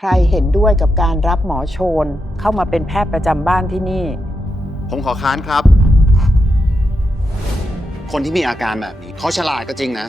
ใครเห็นด้วยกับการรับหมอโชน เข้ามาเป็นแพทย์ประจำบ้านที่นี่ ผมขอค้านครับ คนที่มีอาการแบบนี้เขาฉลาดก็จริงนะ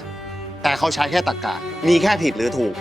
แต่เขาใช้แค่ตรรกะมีแค่ผิดหรือถูก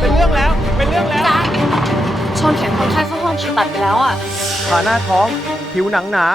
เป็นเรื่องแล้ว เป็นเรื่องแล้ว ชนแขนคนไข้เข้าห้องผ่าตัดไปแล้วอะ ผ่าหน้าท้อง ผิวหนังหนา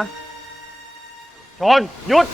ชนหยุด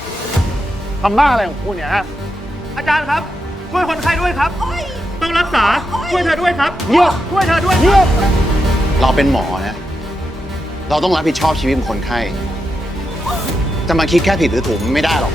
ทำบ้าอะไรของคุณเนี่ยฮะ อาจารย์ครับ ช่วยคนไข้ด้วยครับ ต้องรักษาช่วยเธอด้วยครับเยี่ยช่วยเธอด้วยเยี่ยเราเป็นหมอนะ เราต้องรับผิดชอบชีวิตของคนไข้ จะมาคิดแค่ผิดหรือถูกมันไม่ได้หรอก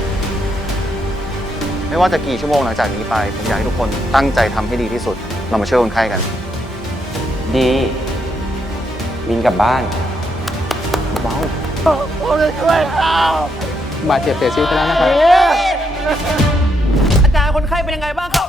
ไม่ว่าจะกี่ชั่วโมงหลังจากนี้ไป ผมอยากให้ทุกคนตั้งใจทำให้ดีที่สุด เรามาช่วยคนไข้กัน ดีมินกลับบ้านบาดเจ็บเสียชีวิตไปแล้วนะครับ อาจารย์คนไข้เป็นยังไงบ้างครับ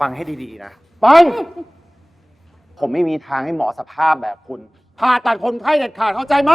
ฟังให้ดีๆนะ ปัง ผมไม่มีทางให้หมอสภาพแบบคุณผ่าตัดคนไข้เด็ดขาดเข้าใจไหม